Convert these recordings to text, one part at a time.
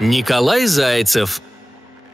Николай Зайцев.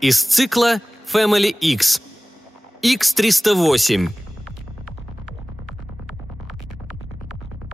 Из цикла Family X. X308.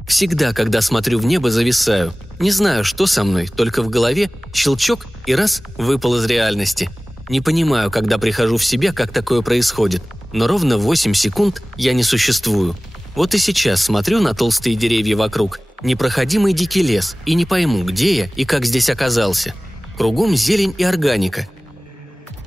Всегда, когда смотрю в небо, зависаю. Не знаю, что со мной, только в голове щелчок и раз выпал из реальности. Не понимаю, когда прихожу в себя, как такое происходит. Но ровно 8 секунд я не существую. Вот и сейчас смотрю на толстые деревья вокруг, непроходимый дикий лес, и не пойму, где я и как здесь оказался. Кругом зелень и органика.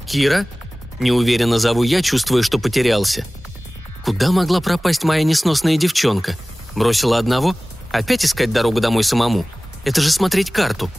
«Кира?» – неуверенно зову я, чувствуя, что потерялся. Куда могла пропасть моя несносная девчонка? Бросила одного? Опять искать дорогу домой самому? Это же смотреть карту.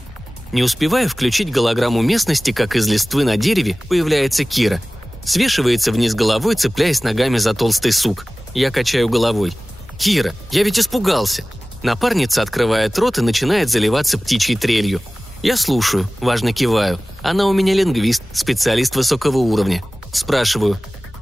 Не успевая включить голограмму местности, как из листвы на дереве появляется Кира. Свешивается вниз головой, цепляясь ногами за толстый сук. Я качаю головой. «Кира, я ведь испугался!» Напарница открывает рот и начинает заливаться птичьей трелью. Я слушаю, важно киваю. Она у меня лингвист, специалист высокого уровня. Спрашиваю,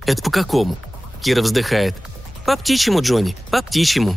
«Это по какому?» Кира вздыхает. «По птичьему, Джонни, по птичьему».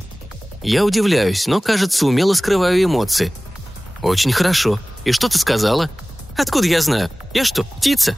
Я удивляюсь, но, кажется, умело скрываю эмоции. «Очень хорошо. И что ты сказала?» «Откуда я знаю? Я что, птица?»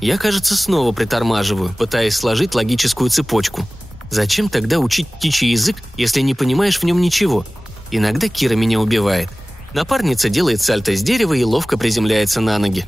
Я, кажется, снова притормаживаю, пытаясь сложить логическую цепочку. Зачем тогда учить птичий язык, если не понимаешь в нем ничего? Иногда Кира меня убивает. Напарница делает сальто с дерева и ловко приземляется на ноги.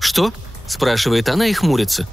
«Что?» – спрашивает она и хмурится.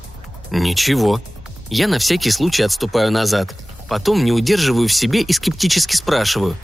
«Ничего». Я на всякий случай отступаю назад. Потом не удерживаю в себе и скептически спрашиваю.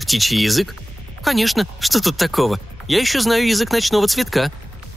«Птичий язык?» «Конечно, что тут такого? Я еще знаю язык ночного цветка».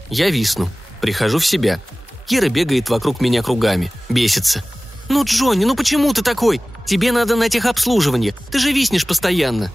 Я висну. Прихожу в себя. Кира бегает вокруг меня кругами. Бесится. «Ну, Джонни, ну почему ты такой? Тебе надо на техобслуживание. Ты же виснешь постоянно».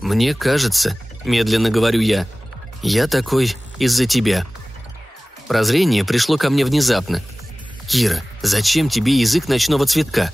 «Мне кажется», – медленно говорю я, – «я такой из-за тебя». Прозрение пришло ко мне внезапно. «Кира, зачем тебе язык ночного цветка?»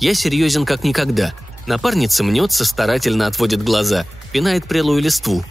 Я серьезен как никогда. Напарница мнется, старательно отводит глаза, пинает прелую листву.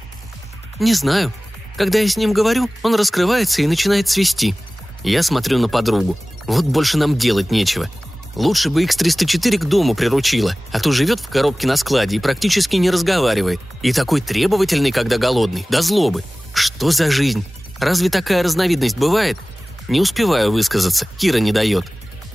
«Не знаю. Когда я с ним говорю, он раскрывается и начинает свисти. Я смотрю на подругу. Вот больше нам делать нечего. Лучше бы X304 к дому приручила, а то живет в коробке на складе и практически не разговаривает. И такой требовательный, когда голодный, до злобы. Что за жизнь? Разве такая разновидность бывает? Не успеваю высказаться, Кира не дает.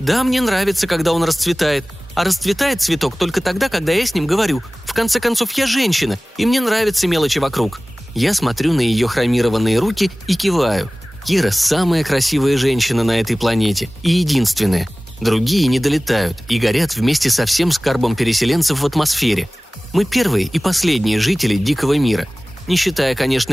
Да, мне нравится, когда он расцветает. А расцветает цветок только тогда, когда я с ним говорю. В конце концов, я женщина, и мне нравятся мелочи вокруг. Я смотрю на ее хромированные руки и киваю. Кира – самая красивая женщина на этой планете и единственная. Другие не долетают и горят вместе со всем скарбом переселенцев в атмосфере. Мы первые и последние жители дикого мира. Не считая, конечно,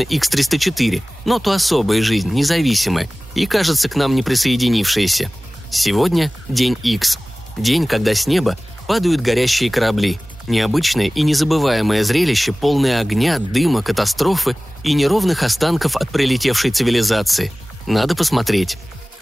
X-304, но то особая жизнь, независимая, и, кажется, к нам не присоединившаяся. Сегодня день X. День, когда с неба падают горящие корабли. Необычное и незабываемое зрелище, полное огня, дыма, катастрофы и неровных останков от прилетевшей цивилизации. Надо посмотреть.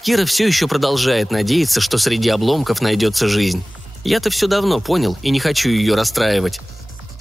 Кира все еще продолжает надеяться, что среди обломков найдется жизнь. Я-то все давно понял и не хочу ее расстраивать.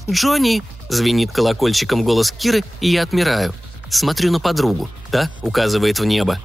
«Джонни!» – звенит колокольчиком голос Киры, и я отмираю. Смотрю на подругу. Та указывает в небо.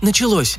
«Началось!»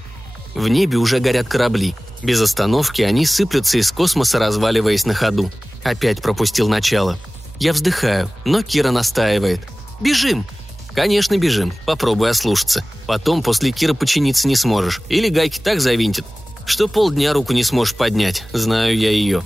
В небе уже горят корабли. Без остановки они сыплются из космоса, разваливаясь на ходу. Опять пропустил начало. Я вздыхаю, но Кира настаивает. «Бежим!» «Конечно, бежим. Попробуй ослушаться. Потом после Кира починиться не сможешь. Или гайки так завинтит, что полдня руку не сможешь поднять. Знаю я ее».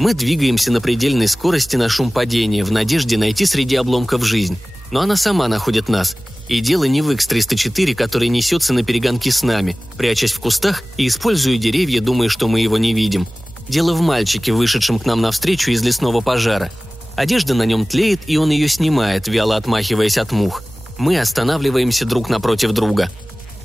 Мы двигаемся на предельной скорости на шум падения, в надежде найти среди обломков жизнь. Но она сама находит нас. И дело не в X-304, который несется на перегонки с нами, прячась в кустах и используя деревья, думая, что мы его не видим. Дело в мальчике, вышедшем к нам навстречу из лесного пожара. Одежда на нем тлеет, и он ее снимает, вяло отмахиваясь от мух. Мы останавливаемся друг напротив друга.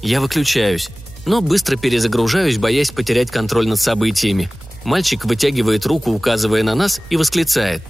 Я выключаюсь, но быстро перезагружаюсь, боясь потерять контроль над событиями. Мальчик вытягивает руку, указывая на нас, и восклицает.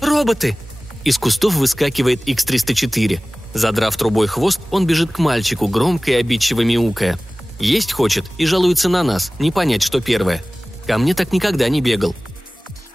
«Роботы!» Из кустов выскакивает X-304. Задрав трубой хвост, он бежит к мальчику, громко и обидчиво мяукая. Есть хочет и жалуется на нас, не понять, что первое – Ко мне так никогда не бегал.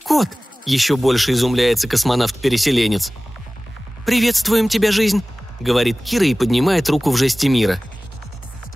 «Кот!» – еще больше изумляется космонавт-переселенец. «Приветствуем тебя, жизнь!» – говорит Кира и поднимает руку в жесте мира.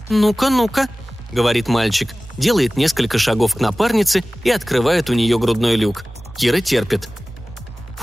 «Ну-ка, ну-ка!» – говорит мальчик, делает несколько шагов к напарнице и открывает у нее грудной люк. Кира терпит.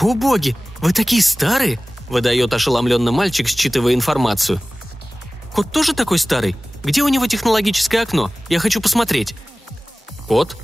«О боги, вы такие старые!» – выдает ошеломленно мальчик, считывая информацию. Кот тоже такой старый? Где у него технологическое окно? Я хочу посмотреть». «Кот?»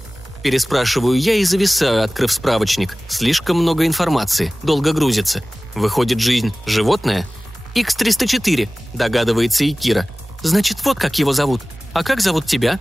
Переспрашиваю я и зависаю, открыв справочник. Слишком много информации, долго грузится. Выходит, жизнь – животное? X304, догадывается и Кира. Значит, вот как его зовут. А как зовут тебя?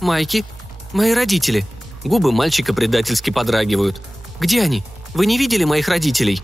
Майки. Мои родители. Губы мальчика предательски подрагивают. Где они? Вы не видели моих родителей?»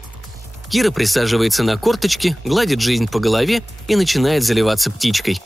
Кира присаживается на корточки, гладит жизнь по голове и начинает заливаться птичкой.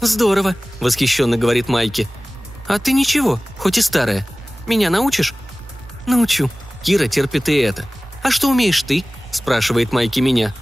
«Здорово», — восхищенно говорит Майки. «А ты ничего, хоть и старая. Меня научишь?» «Научу». Кира терпит и это. «А что умеешь ты?» – спрашивает Майки меня.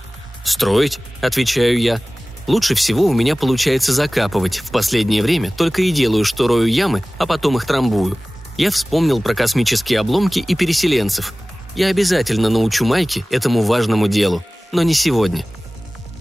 «Строить», – отвечаю я. Лучше всего у меня получается закапывать. В последнее время только и делаю, что рою ямы, а потом их трамбую. Я вспомнил про космические обломки и переселенцев. Я обязательно научу Майки этому важному делу. Но не сегодня.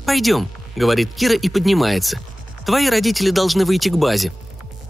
«Пойдем», — говорит Кира и поднимается. «Твои родители должны выйти к базе.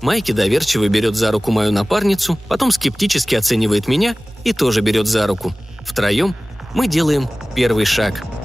Майки доверчиво берет за руку мою напарницу, потом скептически оценивает меня и тоже берет за руку. Втроем мы делаем первый шаг –